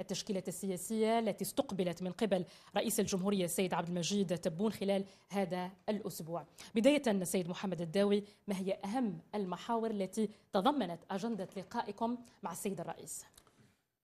التشكيلة السياسية التي استقبلت من قبل رئيس الجمهورية السيد عبد المجيد تبون خلال هذا الأسبوع. بداية سيد محمد الداوي ما هي أهم المحاور التي تضمنت أجندة لقائكم مع السيد الرئيس؟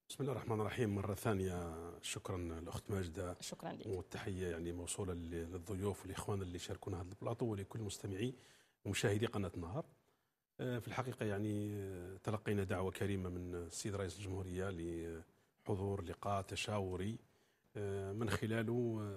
بسم الله الرحمن الرحيم. مرة ثانية شكرا الأخت ماجدة. شكرا لك. والتحية يعني موصولة للضيوف والإخوان اللي شاركونا هذا البلاطو ولكل مستمعي ومشاهدي قناة النهار. آه، في الحقيقة يعني آه، تلقينا دعوة كريمة من السيد رئيس الجمهورية لحضور لقاء تشاوري آه، من خلاله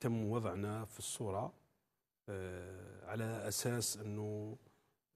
تم وضعنا في الصورة على أساس أنه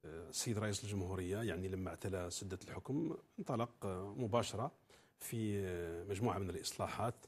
السيد رئيس الجمهورية يعني لما اعتلى سدة الحكم انطلق مباشرة في مجموعة من الإصلاحات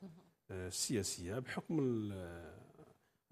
السياسية بحكم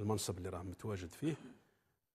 المنصب اللي راه متواجد فيه.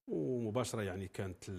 ومباشرة يعني كانت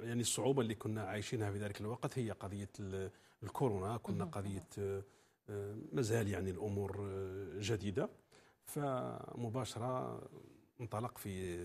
يعني الصعوبة اللي كنا عايشينها في ذلك الوقت هي قضية الكورونا. كنا قضية مازال يعني الأمور جديدة. فمباشرة انطلق في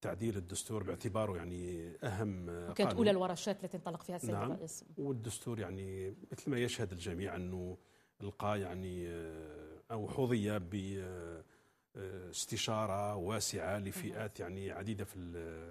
تعديل الدستور باعتباره يعني أهم كانت أولى الورشات التي انطلق فيها السيد نعم. الرئيس. والدستور يعني مثل ما يشهد الجميع أنه القى يعني أو حظي ب استشارة واسعة لفئات يعني عديدة في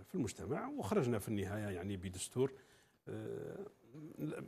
في المجتمع وخرجنا في النهاية يعني بدستور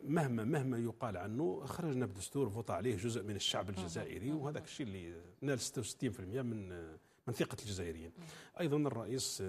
مهما مهما يقال عنه خرجنا بدستور فوت عليه جزء من الشعب الجزائري وهذاك الشيء اللي نال 66% من من ثقة الجزائريين. أيضا الرئيس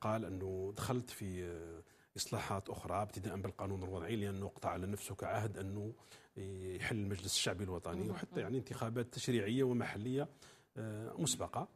قال أنه دخلت في إصلاحات أخرى ابتداء بالقانون الوضعي لأنه قطع على نفسه كعهد أنه يحل المجلس الشعبي الوطني وحتى يعني انتخابات تشريعية ومحلية. مسبقة.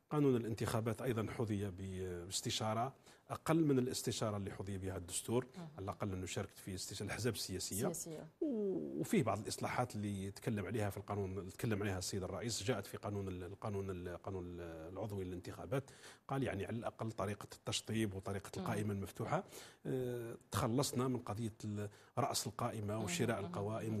قانون الانتخابات أيضا حظي باستشارة أقل من الاستشارة اللي حظي بها الدستور. على الأقل أنه شاركت في استشاره الأحزاب السياسية. سياسية. وفيه بعض الإصلاحات اللي يتكلم عليها في القانون تكلم عليها السيد الرئيس. جاءت في قانون القانون القانون العضوي للانتخابات. قال يعني على الأقل طريقة التشطيب وطريقة القائمة المفتوحة. آه، تخلصنا من قضية رأس القائمة وشراء القوائم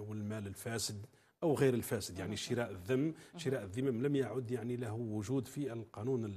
والمال الفاسد. أو غير الفاسد يعني شراء الذم شراء الذمم لم يعد يعني له وجود في القانون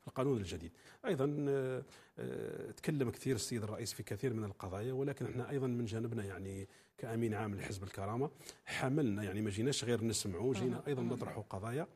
في القانون الجديد. أيضا آه، آه، تكلم كثير السيد الرئيس في كثير من القضايا ولكن إحنا أيضا من جانبنا يعني كأمين عام لحزب الكرامة حملنا يعني ما جيناش غير نسمعوا جينا أيضا نطرحوا قضايا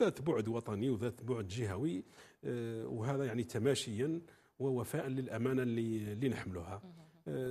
ذات بعد وطني وذات بعد جهوي آه، وهذا يعني تماشيا ووفاء للأمانة اللي, اللي نحملها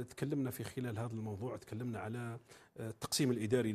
تكلمنا في خلال هذا الموضوع تكلمنا على التقسيم الإداري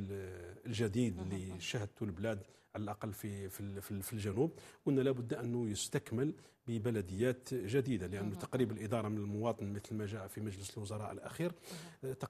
الجديد اللي شهدته البلاد على الأقل في في في الجنوب. قلنا لابد انه يستكمل ببلديات جديدة لأنه تقريب الإدارة من المواطن مثل ما جاء في مجلس الوزراء الأخير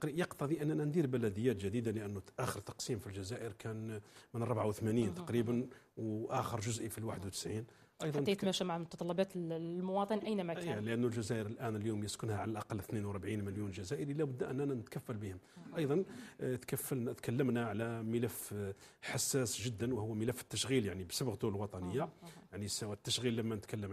يقتضي أننا ندير بلديات جديدة لأنه آخر تقسيم في الجزائر كان من 84 تقريبا وآخر جزئي في ال 91 أيضا حتى يتماشى مع متطلبات المواطن اينما كان؟ أيه لأن الجزائر الآن اليوم يسكنها على الأقل 42 مليون جزائري لابد أننا نتكفل بهم. أيضا آه، تكفلنا تكلمنا على ملف آه، حساس جدا وهو ملف التشغيل يعني بصبغته الوطنية. يعني سواء التشغيل لما نتكلم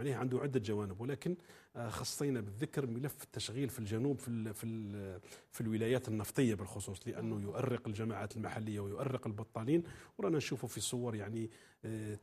عليه عنده عدة جوانب ولكن آه، خصينا بالذكر ملف التشغيل في الجنوب في ال في ال في الولايات النفطية بالخصوص لأنه يؤرق الجماعات المحلية ويؤرق البطالين. ورانا نشوفه في صور يعني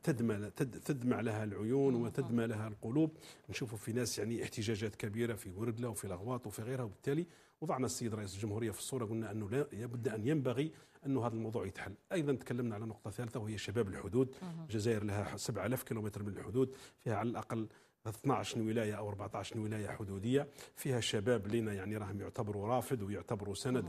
تدمع تدمع لها العيون. وتدمع لها القلوب. نشوفوا في ناس يعني احتجاجات كبيرة في وردلة وفي الأغواط وفي غيرها. وبالتالي وضعنا السيد رئيس الجمهورية في الصورة قلنا أنه لا لابد أن ينبغي أنه هذا الموضوع يتحل. أيضا تكلمنا على نقطة ثالثة وهي شباب الحدود. الجزائر لها 7000 كيلومتر من الحدود فيها على الأقل 12 ولاية أو 14 ولاية حدودية. فيها شباب لنا يعني راهم يعتبروا رافد ويعتبروا سند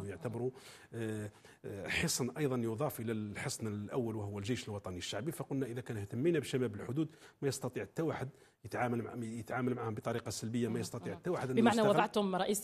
ويعتبروا آه، آه، حصن أيضا يضاف إلى الحصن الأول وهو الجيش الوطني الشعبي. فقلنا إذا كان اهتمينا بشباب الحدود ما يستطيع حتى واحد يتعامل مع يتعامل معهم بطريقة سلبية ما يستطيع حتى واحد بمعنى وضعتم رئيس